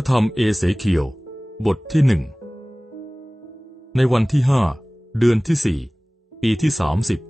พระธรรมเอเสเคียว บทที่หนึ่ง ในวันที่ห้า เดือนที่สี่ ปีที่สามสิบ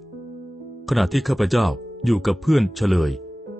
ขณะที่ข้าพเจ้าอยู่กับเพื่อนเฉลย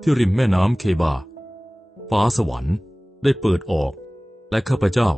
ที่ริมแม่น้ำเคบา ฟ้าสวรรค์ได้เปิดออก และข้าพเจ้า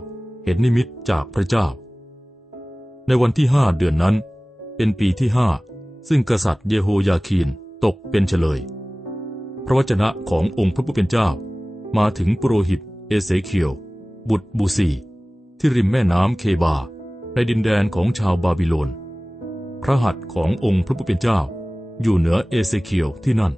เห็นนิมิตจากพระเจ้า ในวันที่ห้าเดือนนั้น เป็นปีที่ห้าซึ่งกษัตริย์เยโฮยาคีนตกเป็นเฉลย พระวจนะขององค์พระผู้เป็นเจ้า มาถึงปุโรหิตเอเสเคียว บุตรบูซีที่ริมแม่น้ำเคบา ในดินแดนของชาวบาบิโลน พระหัตถ์ขององค์พระผู้เป็นเจ้า อยู่เหนือเอเสเคียวที่นั่น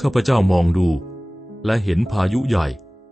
ข้าพเจ้ามองดู และเห็นพายุใหญ่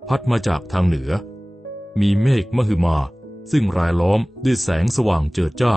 พัดมาจากทางเหนือ มีเมฆมหึมา ซึ่งรายล้อมด้วยแสงสว่างเจิดจ้า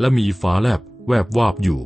และมีฟ้าแลบแวบวาบอยู่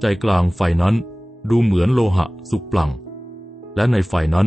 ใจกลางไฟนั้นดูเหมือนโลหะสุกปลัง และในไฟนั้น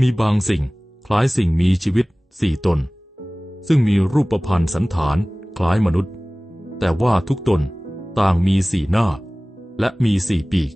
มีบางสิ่ง คล้ายสิ่งมีชีวิตสี่ตน ซึ่งมีรูปพันธ์สันฐานคล้ายมนุษย์ แต่ว่าทุกตนต่างมีสี่หน้า และมีสี่ปีก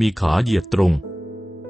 มีขาเหยียดตรง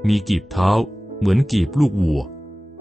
มีกีบเท้า เหมือนกีบลูกวัว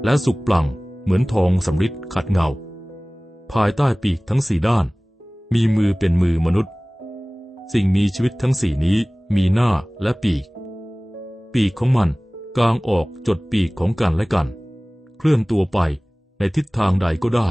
และสุกปลังเหมือนทองสำริดขัดเงา ภายใต้ปีกทั้งสี่ด้าน มีมือเป็นมือมนุษย์ สิ่งมีชีวิตทั้งสี่นี้มีหน้าและปีก ปีกของมันกางออกจดปีกของกันและกัน เคลื่อนตัวไปในทิศทางใดก็ได้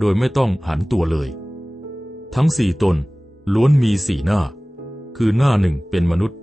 โดยไม่ต้องหันตัวเลย ทั้งสี่ตนล้วนมีสี่หน้า คือหน้าหนึ่งเป็นมนุษย์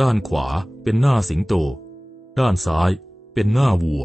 ด้านขวาเป็นหน้าสิงโต ด้านซ้ายเป็นหน้าวัว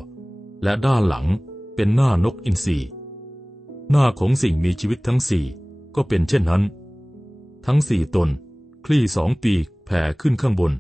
และด้านหลังเป็นหน้านกอินทรีหน้าของสิ่งมีชีวิตทั้งสี่ก็เป็นเช่นนั้น ทั้งสี่ตนคลี่สองปีกแผ่ขึ้นข้างบน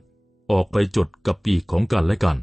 ออกไปจดกับปีกของกันและกัน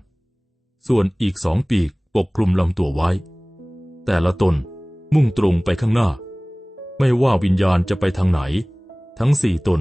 ส่วนอีกสองปีก ปกคลุมลำตัวไว้ แต่ละตนมุ่งตรงไปข้างหน้า ไม่ว่าวิญญาณจะไปทางไหน ทั้งสี่ตน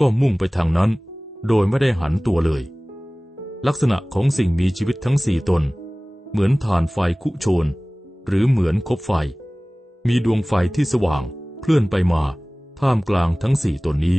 ก็มุ่งไปทางนั้น โดยไม่ได้หันตัวเลย ลักษณะของสิ่งมีชีวิตทั้งสี่ตน เหมือนฐานไฟคุโชน หรือเหมือนคบไฟ มีดวงไฟที่สว่างเคลื่อนไปมาท่ามกลางทั้งสี่ตนนี้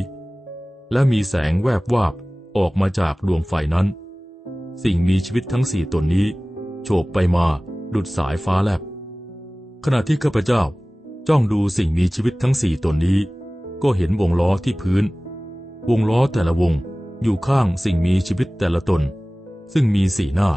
และมีแสงแวบวาบออกมาจากดวงไฟนั้น สิ่งมีชีวิตทั้งสี่ตนนี้ โฉบไปมาดุดสายฟ้าแลบ ขณะที่ข้าพเจ้าจ้องดูสิ่งมีชีวิตทั้งสี่ตนนี้ ก็เห็นวงล้อที่พื้น วงล้อแต่ละวงอยู่ข้างสิ่งมีชีวิตแต่ละตน ซึ่งมีสี่หน้า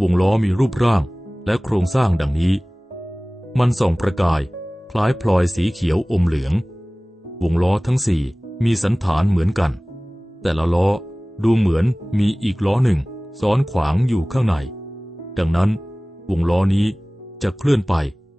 วงล้อมีรูปร่างและโครงสร้างดังนี้ มันส่องประกายคล้ายพลอยสีเขียวอมเหลือง วงล้อทั้งสี่มีสันฐานเหมือนกัน แต่ละล้อดูเหมือนมีอีกล้อหนึ่งซ้อนขวางอยู่ข้างใน ดังนั้น วงล้อนี้จะเคลื่อนไป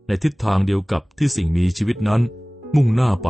ในทิศทางเดียวกับที่สิ่งมีชีวิตนั้น มุ่งหน้าไป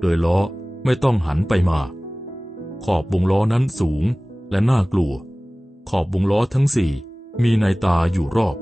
โดยล้อไม่ต้องหันไปมา ขอบวงล้อนั้นสูงและน่ากลัว ขอบวงล้อทั้งสี่มีในตาอยู่รอบ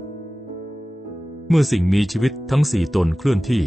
เมื่อสิ่งมีชีวิตทั้งสี่ตนเคลื่อนที่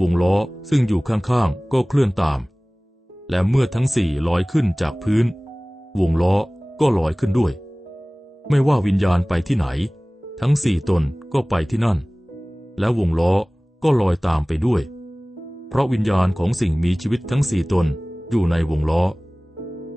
วงล้อซึ่งอยู่ข้างๆก็เคลื่อนตาม และเมื่อทั้งสี่ลอยขึ้นจากพื้น วงล้อก็ลอยขึ้นด้วย ไม่ว่าวิญญาณไปที่ไหน ทั้งสี่ตนก็ไปที่นั่น และวงล้อก็ลอยตามไปด้วย เพราะวิญญาณของสิ่งมีชีวิตทั้งสี่ตนอยู่ในวงล้อ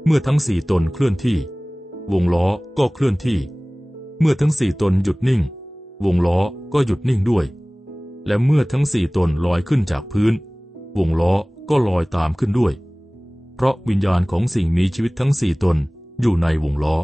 เมื่อทั้งสี่ตนเคลื่อนที่ วงล้อก็เคลื่อนที่ เมื่อทั้งสี่ตนหยุดนิ่ง วงล้อก็หยุดนิ่งด้วย และเมื่อทั้งสี่ตนลอยขึ้นจากพื้น วงล้อก็ลอยตามขึ้นด้วย เพราะวิญญาณของสิ่งมีชีวิตทั้งสี่ตนอยู่ในวงล้อ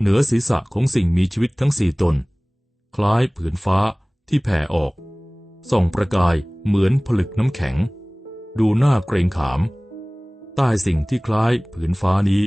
เหนือศีรษะของสิ่งมีชีวิตทั้งสี่ตน คล้ายผืนฟ้าที่แผ่ออก ส่องประกายเหมือนผลึกน้ำแข็ง ดูหน้าเกรงขาม ใต้สิ่งที่คล้ายผืนฟ้านี้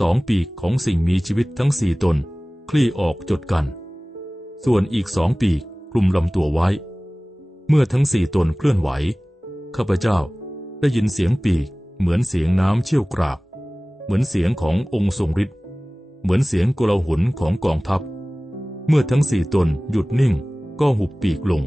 สองปีกของสิ่งมีชีวิตทั้งสี่ตน คลี่ออกจดกัน ส่วนอีกสองปีกกลุ่มลำตัวไว้ เมื่อทั้งสี่ตนเคลื่อนไหว ข้าพเจ้าได้ยินเสียงปีกเหมือนเสียงน้ำเชี่ยวกราก เหมือนเสียงขององค์ทรงฤทธิ์ เหมือนเสียงกลาหุนของกองทัพ เมื่อทั้งสี่ตนหยุดนิ่งก็หุบปีกลง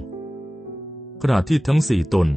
ขณะที่ทั้งสี่ตน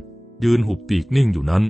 ยืนหุบปีกนิ่งอยู่นั้น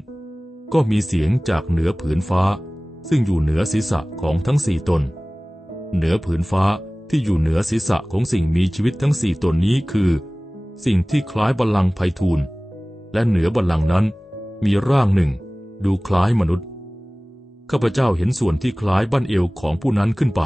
ก็มีเสียงจากเหนือผืนฟ้า ซึ่งอยู่เหนือศีรษะของทั้งสี่ตน เหนือผืนฟ้าที่อยู่เหนือศีรษะของสิ่งมีชีวิตทั้งสี่ตนนี้คือ สิ่งที่คล้ายบัลลังก์ไพทูลและเหนือบัลลังก์นั้นมีร่างหนึ่ง ดูคล้ายมนุษย์ ข้าพเจ้าเห็นส่วนที่คล้ายบั้นเอวของผู้นั้นขึ้นไป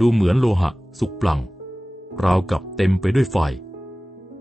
ดูเหมือนโลหะสุกปลัง ราวกับเต็มไปด้วยไฟ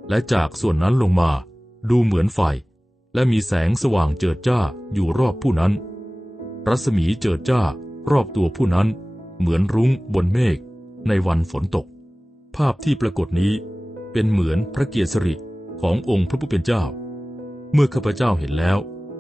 และจากส่วนนั้นลงมา ดูเหมือนไฟ และมีแสงสว่างเจิดจ้าอยู่รอบผู้นั้น รัศมีเจิดจ้ารอบตัวผู้นั้น เหมือนรุ้งบนเมฆในวันฝนตก ภาพที่ปรากฏนี้เป็นเหมือนพระเกียรติสิริขององค์พระผู้เป็นเจ้า เมื่อข้าพเจ้าเห็นแล้ว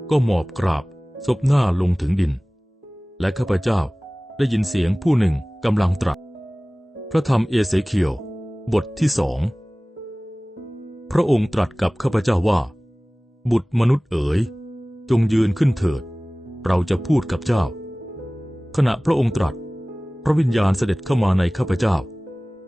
ก็หมอบกราบซบหน้าลงถึงดิน และข้าพเจ้าได้ยินเสียงผู้หนึ่งกำลังตรัส พระธรรมเอเสเคียว บทที่สอง พระองค์ตรัสกับข้าพเจ้าว่า บุตรมนุษย์เอ๋ย จงยืนขึ้นเถิด เราจะพูดกับเจ้า ขณะพระองค์ตรัส พระวิญญาณเสด็จเข้ามาในข้าพเจ้า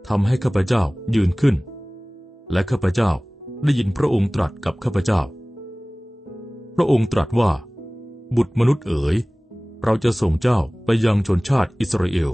ทำให้ข้าพเจ้ายืนขึ้น และข้าพเจ้าได้ยินพระองค์ตรัสกับข้าพเจ้า พระองค์ตรัสว่า บุตรมนุษย์เอ๋ย เราจะส่งเจ้าไปยังชนชาติอิสราเอล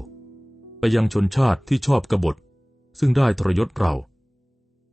ไปยังชนชาติที่ชอบกบฏ ซึ่งได้ทรยศเรา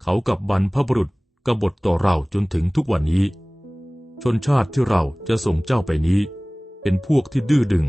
เขากับบรรพบุรุษกบฏต่อเราจนถึงทุกวันนี้ ชนชาติที่เราจะส่งเจ้าไปนี้ เป็นพวกที่ดื้อดึง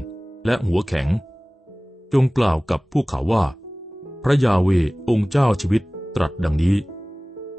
และหัวแข็ง จงกล่าวกับพวกเขาว่า พระยาเวองค์เจ้าชีวิตตรัสดังนี้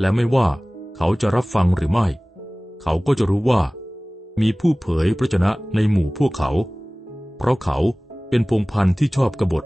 และไม่ว่าเขาจะรับฟังหรือไม่ เขาก็จะรู้ว่า มีผู้เผยพระชนะในหมู่พวกเขา เพราะเขาเป็นพงพันธุ์ที่ชอบกบฏ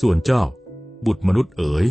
ส่วนเจ้า บุตรมนุษย์เอ๋ย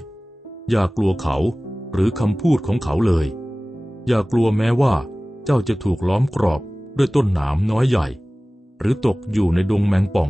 อย่ากลัวเขาหรือคำพูดของเขาเลย อย่ากลัวแม้ว่าเจ้าจะถูกล้อมกรอบด้วยต้นหนามน้อยใหญ่ หรือตกอยู่ในดงแมงป่อง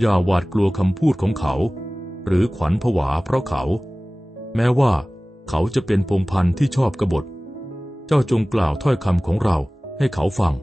อย่าหวาดกลัวคำพูดของเขา หรือขวัญผวาเพราะเขา แม้ว่าเขาจะเป็นพงพันธุ์ที่ชอบกบฏ เจ้าจงกล่าวถ้อยคำของเราให้เขาฟัง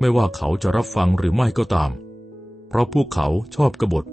ไม่ว่าเขาจะรับฟังหรือไม่ก็ตาม ราะพวกเขาชอบกบฏ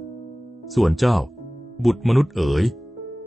ส่วนเจ้า บุตรมนุษย์เอ๋ย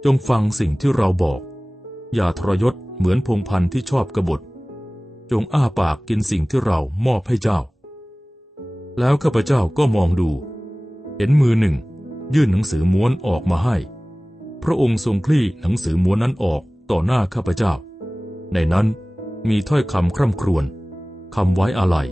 จงฟังสิ่งที่เราบอก อย่าทรยศเหมือนพงพันธ์ที่ชอบกบฏ จงอ้าปากกินสิ่งที่เรามอบให้เจ้า แล้วข้าพเจ้าก็มองดู เห็นมือหนึ่ง ยื่นหนังสือม้วนออกมาให้ พระองค์ทรงคลี่หนังสือม้วนนั้นออกต่อหน้าข้าพเจ้า ในนั้นมีถ้อยคำคร่ำครวญคำไว้อาลัย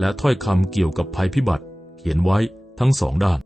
และถ้อยคำเกี่ยวกับภัยพิบัติ เขียนไว้ทั้งสองด้าน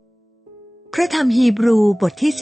พระธรรมฮีบรูบทที่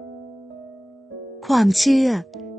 11 ความเชื่อ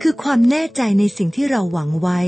คือความแน่ใจในสิ่งที่เราหวังไว้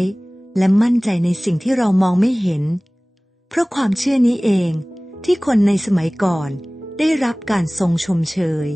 และมั่นใจในสิ่งที่เรามองไม่เห็น เพราะความเชื่อนี้เองที่คนในสมัยก่อนได้รับการทรงชมเชย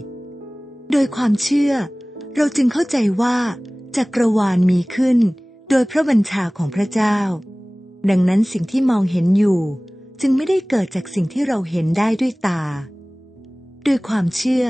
โดยความเชื่อ เราจึงเข้าใจว่าจักรวาลมีขึ้น โดยพระบัญชาของพระเจ้า ดังนั้นสิ่งที่มองเห็นอยู่ จึงไม่ได้เกิดจากสิ่งที่เราเห็นได้ด้วยตา ด้วยความเชื่อ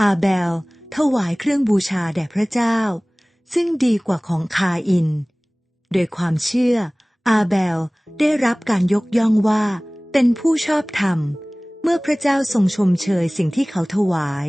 อาเบล ถวายเครื่องบูชาแด่พระเจ้า ซึ่งดีกว่าของคาอิน โดยความเชื่อ อาเบลได้รับการยกย่องว่าเป็นผู้ชอบธรรม เมื่อพระเจ้าทรงชมเชยสิ่งที่เขาถวาย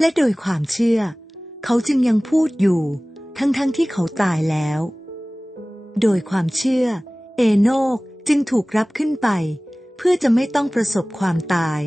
และโดยความเชื่อ เขาจึงยังพูดอยู่ ทั้งๆทที่เขาตายแล้ว โดยความเชื่อ เอโนก จึงถูกรับขึ้นไป เพื่อจะไม่ต้องประสบความตาย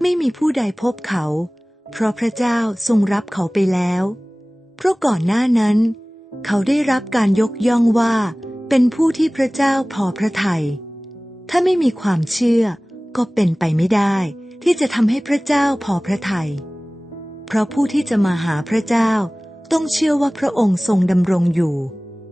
ไม่มีผู้ใดพบเขา เพราะพระเจ้าทรงรับเขาไปแล้ว เพราะก่อนหน้านั้น เขาได้รับการยกย่องว่า เป็นผู้ที่พระเจ้าพอพระทยัยถ้าไม่มีความเชื่อก็เป็นไปไม่ได้ ที่จะทำให้พระเจ้าพอพระทยัยเพราะผู้ที่จะมาหาพระเจ้าต้องเชื่อว่าพระองค์ทรงดำรงอยู่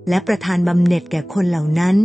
และประทานบำเหน็จแก่คนเหล่านั้น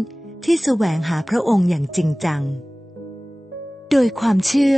ที่แสวงหาพระองค์อย่างจริงจัง โดยความเชื่อ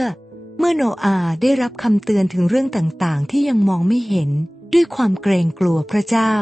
เมื่อโนอาห์ได้รับคำเตือนถึงเรื่องต่างๆ ที่ยังมองไม่เห็นด้วยความเกรงกลัวพระเจ้า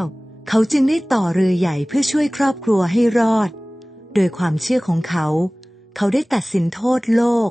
เขาจึงได้ต่อเรือใหญ่เพื่อช่วยครอบครัวให้รอด โดยความเชื่อของเขา เขาได้ตัดสินโทษโลก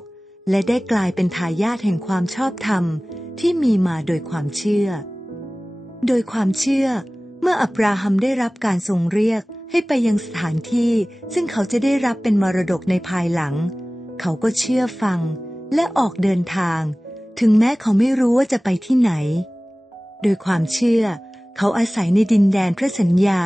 และได้กลายเป็นทายาทแห่งความชอบธรรมที่มีมาโดยความเชื่อ โดยความเชื่อ เมื่ออับราฮัมได้รับการทรงเรียก ให้ไปยังสถานที่ซึ่งเขาจะได้รับเป็นมรดกในภายหลัง เขาก็เชื่อฟังและออกเดินทาง ถึงแม้เขาไม่รู้ว่าจะไปที่ไหน โดยความเชื่อ เขาอาศัยในดินแดนพระสัญญา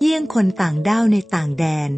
เยี่ยงคนต่างด้าวในต่างแดน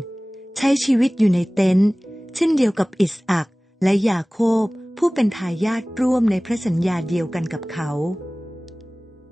ใช้ชีวิตอยู่ในเต็นท์เช่นเดียวกับอิสอักและยาโคบผู้เป็นทายาทร่วมในพระสัญญาเดียวกันกับเขา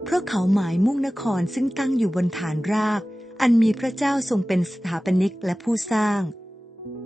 เพราะเขาหมายมุ่งนครซึ่งตั้งอยู่บนฐานราก อันมีพระเจ้าทรงเป็นสถาปนิกและผู้สร้าง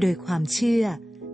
โดยความเชื่อ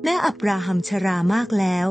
แม้อับราฮัมชรามากแล้ว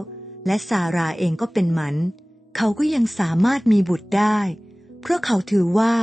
และซาราเองก็เป็นหมัน เขาก็ยังสามารถมีบุตรได้ เพราะเขาถือว่า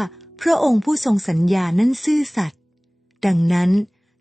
พระองค์ผู้ทรงสัญญานั้นซื่อสัตย์ดังนั้น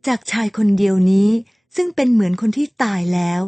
จากชายคนเดียวนี้ซึ่งเป็นเหมือนคนที่ตายแล้ว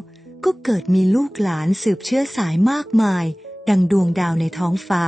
ก็เกิดมีลูกหลานสืบเชื้อสายมากมาย ดังดวงดาวในท้องฟ้า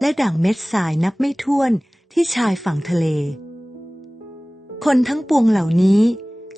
และดังเม็ดทรายนับไม่ถ้วนที่ชายฝั่งทะเล คนทั้งปวงเหล่านี้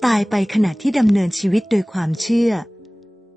ตายไปขณะที่ดำเนินชีวิตโดยความเชื่อ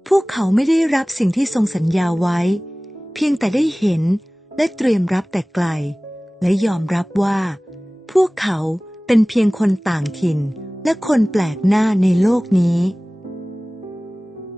พวกเขาไม่ได้รับสิ่งที่ทรงสัญญาไว้ เพียงแต่ได้เห็นและเตรียมรับแต่ไกล และยอมรับว่า พวกเขาเป็นเพียงคนต่างถิ่นและคนแปลกหน้าในโลกนี้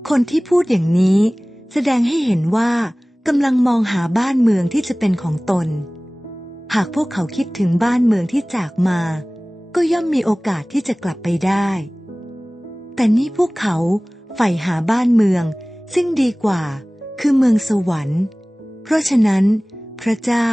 คนที่พูดอย่างนี้แสดงให้เห็นว่ากำลังมองหาบ้านเมืองที่จะเป็นของตน หากพวกเขาคิดถึงบ้านเมืองที่จากมา ก็ย่อมมีโอกาสที่จะกลับไปได้ แต่นี่พวกเขาใฝ่หาบ้านเมือง ซึ่งดีกว่าคือเมืองสวรรค์ เพราะฉะนั้น พระเจ้า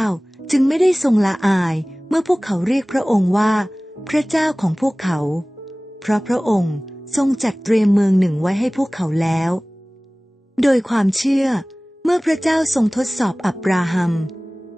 จึงไม่ได้ทรงละอายเมื่อพวกเขาเรียกพระองค์ว่า พระเจ้าของพวกเขา เพราะพระองค์ทรงจัดเตรียมเมืองหนึ่งไว้ให้พวกเขาแล้ว โดยความเชื่อเมื่อพระเจ้าทรงทดสอบอับราฮัม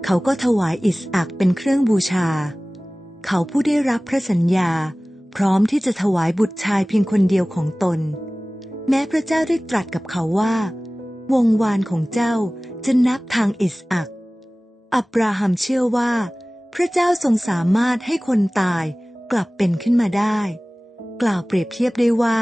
เขาก็ถวายอิสอักเป็นเครื่องบูชา เขาผู้ได้รับพระสัญญา พร้อมที่จะถวายบุตรชายเพียงคนเดียวของตน แม้พระเจ้าได้ตรัสกับเขาว่า วงวานของเจ้าจะนับทางอิสอัก อับราฮัมเชื่อว่า พระเจ้าทรงสามารถให้คนตายกลับเป็นขึ้นมาได้ กล่าวเปรียบเทียบได้ว่า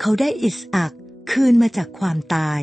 เขาได้อิสอักคืนมาจากความตาย